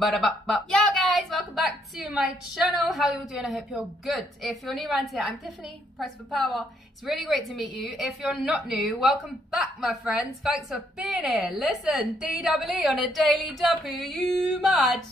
Yo guys, welcome back to my channel. How you all doing? I hope you're good. If you're new around here, I'm Tiffany, Press for Power. It's really great to meet you. If you're not new, welcome back, my friends. Thanks for being here. Listen, DWE on a daily W, you mad?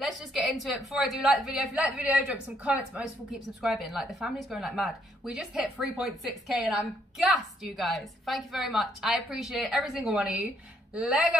Let's just get into it. Before I do, like the video. If you like the video, drop some comments. Most of all, keep subscribing. Like, the family's going like mad. We just hit 3.6k and I'm gassed, you guys. Thank you very much. I appreciate every single one of you. Let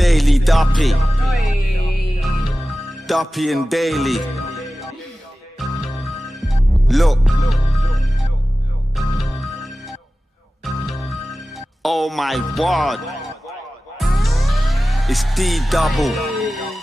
Daily Duppy, Oi. Duppy and Daily. Look. Oh my word. It's D double.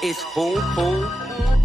It's who who?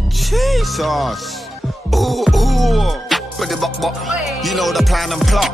Jesus. Ooh ooh. But the buck buck. You know the plan and plot.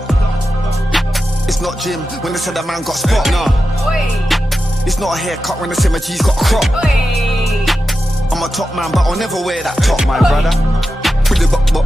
It's not Jim when they said the man got spot. Nah. It's not a haircut when the cemetery's got a crop. I'm a top man, but I'll never wear that top, my brother. With buck buck,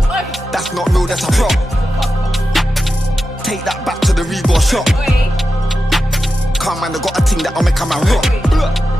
that's not real, that's a prop. Take that back to the Reebok shop. Come man, I got a thing that'll make a man rock.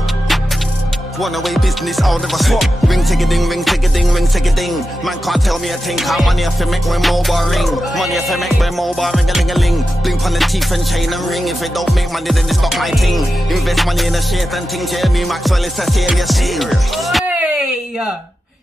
One away business, I'll never swap. Ring tig a ding, ring tig a ding, ring tig a ding. Man can't tell me a thing. How money if I make when mobile ring? Money if I make when mobile ring a ling a ling. Blink on the teeth and chain and ring. If it don't make money, then it's not my thing. Invest money in a shit and ting. Jeremy Maxwell, it's a serious serious. Oi!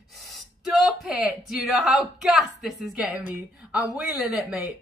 Stop it! Do you know how gas this is getting me? I'm wheeling it, mate.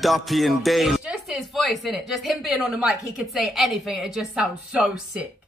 Duppy and Dale. It's just his voice, in it? Just him being on the mic, he could say anything. It just sounds so sick.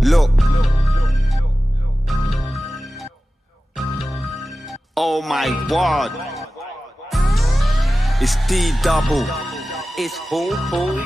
Look. Oh my god. It's D double. It's who who?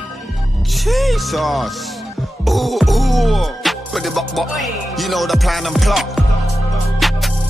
Jesus. Ooh ooh. But the buck buck. You know the plan and plot.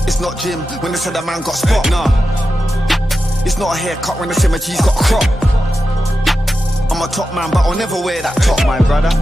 It's not Jim when they said the man got spot. Nah. It's not a haircut when the cemetery's got a crop. I'm a top man, but I'll never wear that top, my brother.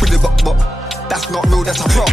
With the buck buck, that's not real, that's a prop.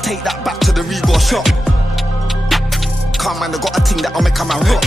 Take that back to the Reebok shop. Come man, I got a thing that'll make a man rock.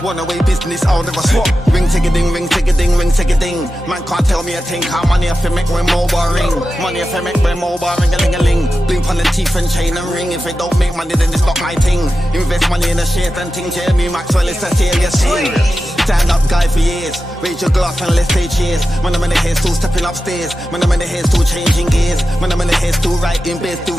One away business, I'll never swap. Ring tig a ding, ring tig a ding, tig a ding. Man can't tell me a thing. How money if I make when mobile ring? Money if I make when mobile ring a ling a ling. Blink on the teeth and chain and ring. If it don't make money, then it's not my thing. Invest money in a shit and ting. Jeremy Maxwell, it's a serious serious. Stand up guy for years. Raise your glass and let's say cheers. Man, I'm in the hair still stepping upstairs. Man, I'm in the hair still changing gears. Man, I'm in the hair still writing bed, still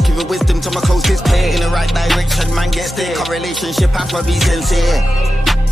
giving wisdom to my closest pair. In the right direction, man gets there. Correlation, have to be sincere.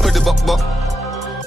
Put the buck buck.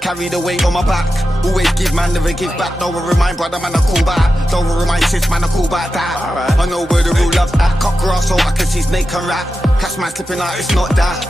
Carry the weight on my back. Always give man, never give back. Don't worry, my brother, man, I call back. Don't worry, my sis, man, I call back that. I know where the rule love's at. Cut grass so I can see snake and rat. Catch man slipping out, it's not that.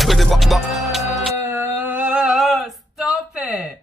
Put the buck buck. Uh, stop it.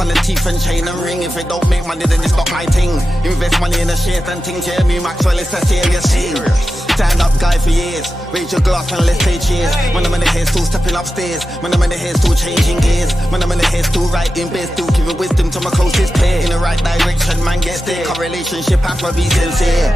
On the teeth and chain and ring. If it don't make money, then it's not my thing. Invest money in the shit and ting. Jeremy Maxwell, it's a serious serious. Stand up guy for years. Raise your glass and let's say cheers. When I'm in the hair, still stepping upstairs. When I'm in the hair, still changing gears. When I'm in the hair, still writing bits. still giving wisdom to my closest pair. In the right direction, man gets there. Correlation, have to be sincere.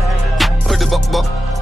Put the buck buck.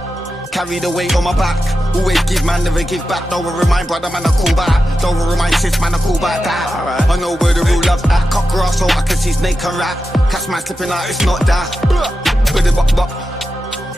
Carry the weight on my back. Always give man, never give back. Don't worry, my brother, man, I call back. Don't worry, my sis, man, I call back that. I know where the rule love's at. Cut grass so I can see snake and rat. Catch man slipping out, it's not that. With the buck buck.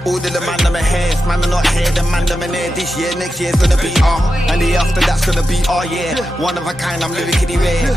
All of the man them ahead, man are not here, the man them in there this year, next year's gonna be R, and the after that's gonna be R, yeah. One of a kind, I'm lyrically rare.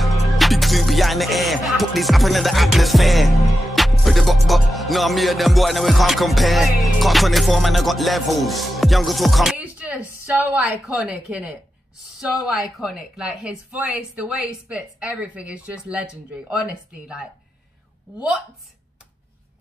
Big suit behind the air, put this up into the atmosphere. With the buck buck, no, me and them boy, no, we can't compare. Got 24, man, I got levels. Youngers will come. He's just so iconic, innit? So iconic. Like his voice, the way he spits, everything is just legendary. Honestly, like, what?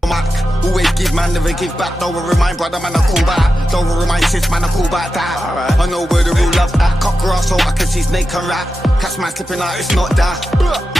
Mac. Always give man, never give back. Don't worry, my brother, man, I call back. Don't worry, my sis, man, I call back that. I know where the rule love's at. Cut grass so I can see snake and rat. Catch man slipping out, it's not that.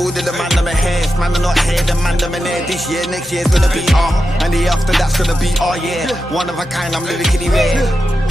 All of the man them ahead, man are not here, the man them in there this year, next year's gonna be R, and the after that's gonna be R, yeah. One of a kind, I'm lyrically rare.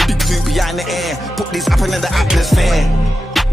Big suit behind the air, put this up into the atmosphere.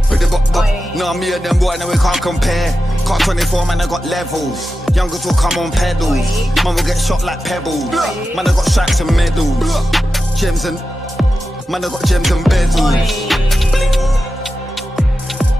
With the buck buck, no, me and them boy, no, we can't compare. Car 24, man, I got levels. Youngers will come on pedals. Man will get shot like pebbles. Man, I got stripes and medals. Gems and man, I got gems and bezels.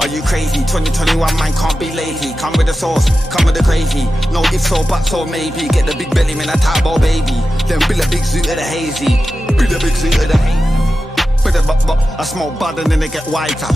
Are you crazy? 2021 man can't be lazy. Come with the sauce, come with the gravy. No if so, but so maybe. Get the big belly, man, a typo baby. Then build a big zoo of the hazy. Build a big zoo of the hazy. But, but, but I smoke bud and then they get whiter.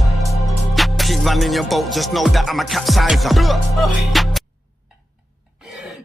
Keep running your boat, just know that I'm a capsizer.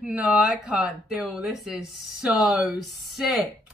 No, I can't deal. This is so sick.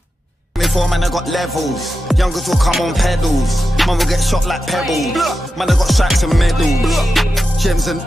Before man, I got levels. Youngers will come on pedals. Man will get shot like pebbles. Man, I got stripes and medals. Gems and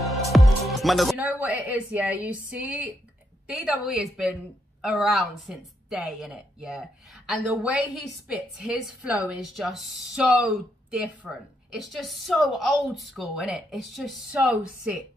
man, I got You know what it is, yeah? You see, DWE has been around since day, innit? Yeah. And the way he spits, his flow is just so different. It's just so old school, innit? It's just so sick.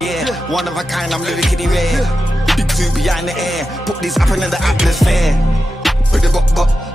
Yeah, one of a kind, I'm lyrically rare. Big two behind the air, put this up in the atmosphere.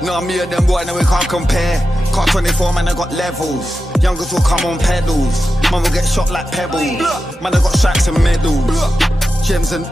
No, me and them boy, no, we can't compare. Car 24, man, I got levels. Youngers will come on pedals. Man will get shot like pebbles. Man, I got stripes and medals. Gems and,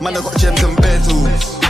man, I got gems and bezels.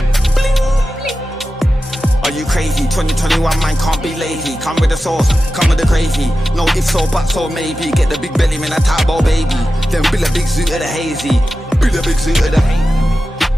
Are you crazy? 2021 man can't be lazy. Come with the sauce, come with the crazy. No if so, but so maybe. Get the big belly, man, a typo baby. Then build a big zoo of the hazy. Build a big zoo of the hazy.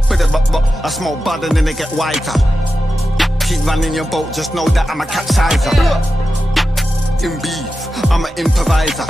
But, I smoke bud and then they get whiter. Keep running your boat, just know that I'm a capsizer. In beef, I'm an improviser.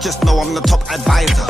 Just know I'm the top advisor.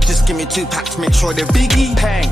Just give me two packs, make sure they're biggie. Pang,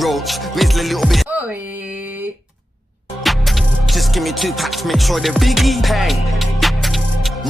roach, raise a little bit. Oi! Just give me two packs, make sure they're biggie. Pang,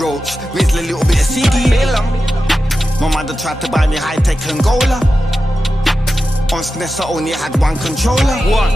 roach, raise a little bit of ciggy. My mother tried to buy me Hi-Tec and Gola. On SNES, I only had one controller. One.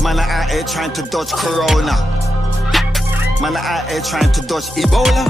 Man, I out here trying to dodge Corona. Man, I out here trying to dodge Ebola.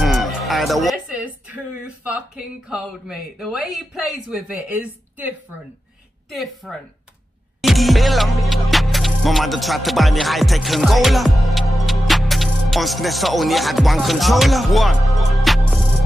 Hmm. I had a This is too fucking cold, mate. The way he plays with it is different. Different. My mother tried to buy me Hi-Tec and Gola. On SNES, I only had one controller. One.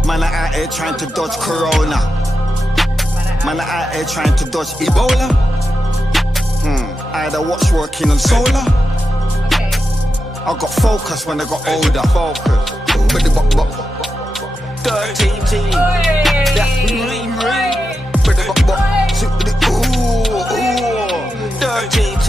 Man, I out here trying to dodge Corona. Man, I out here trying to dodge Ebola. Hmm. I had a watch working on solar. I got focus when I got older. Focus. The buck. Dirty G. That's buck buck. Ooh, ooh. Dirty G.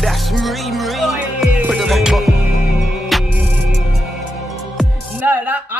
That's me, me.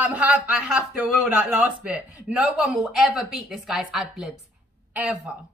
I'm have I have to will that last bit. No one will ever beat this guy's ad libs. Ever.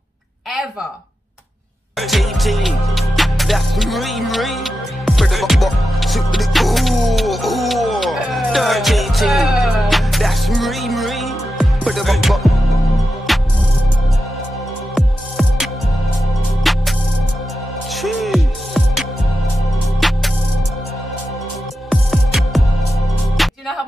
Ever. That's.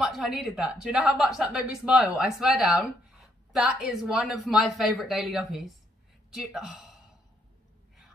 Much I needed that? Do you know how much that made me smile? I swear down, that is one of my favourite daily duppies. Do you, oh.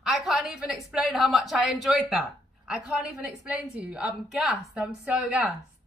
I can't even explain how much I enjoyed that. I can't even explain to you. I'm gassed. I'm so gassed.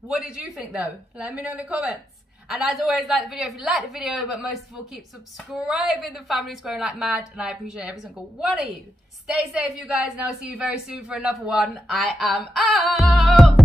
What did you think though? Let me know in the comments. And as always, like the video if you like the video, but most of all, keep subscribing. The family's growing like mad, and I appreciate every single one of you. Stay safe, you guys, and I'll see you very soon for another one. I am out.